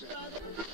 And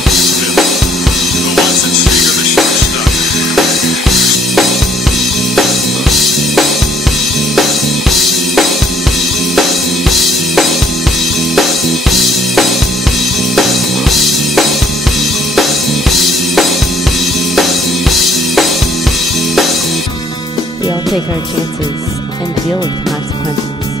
take our chances and deal with the consequences.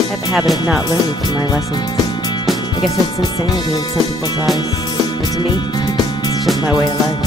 I have a habit of not learning from my lessons. I guess that's insanity in some people's eyes, but to me, it's just my way of life.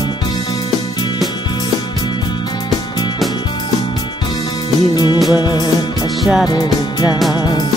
You were a shot in the dark,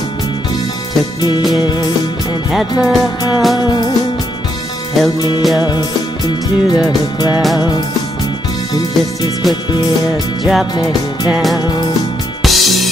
took me in and had my heart, held me up into the clouds and just as quickly as it dropped me down.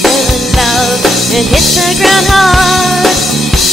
Fell in love and hit the ground hard.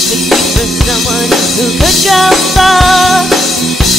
Looking for someone who could go far.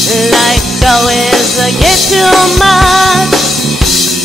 Like always, I get too much.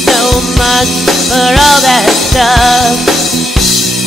So much for all that stuff.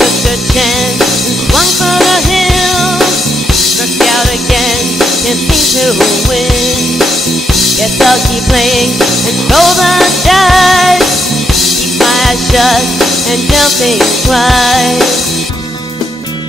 Took a chance and swung for the hills. Struck out again, can't seem to win. Guess I'll keep playing and roll the dice. Keep my eyes shut and don't think twice.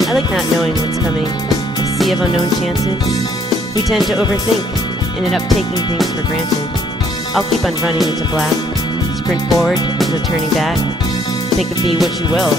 I like not knowing what's coming. A sea of unknown chances. We tend to overthink and end up taking things for granted. I'll keep on running into black. Sprint forward, no turning back. Think of me what you will.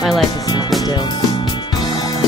My life is not still.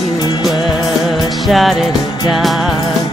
You were a shot in the dark.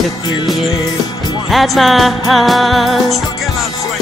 Took me in had my heart.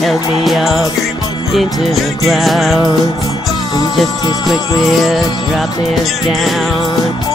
Held me up into the clouds. And just as quickly dropped me down.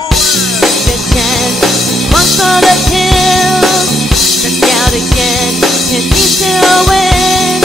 Swung for the hills. Struck out again, can't seem to win.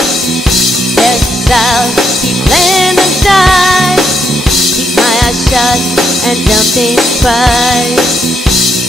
Yes, I'll keep playing the dice. Keep my eyes shut and think twice.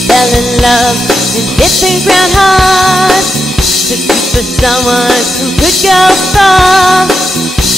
Fell in love and hit the ground hard. Looking for someone who could go far.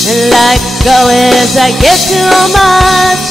And like always, I get too much.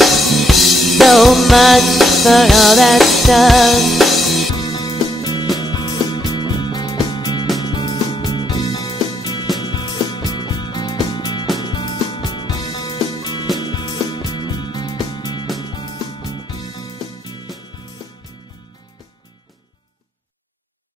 So much for all that stuff.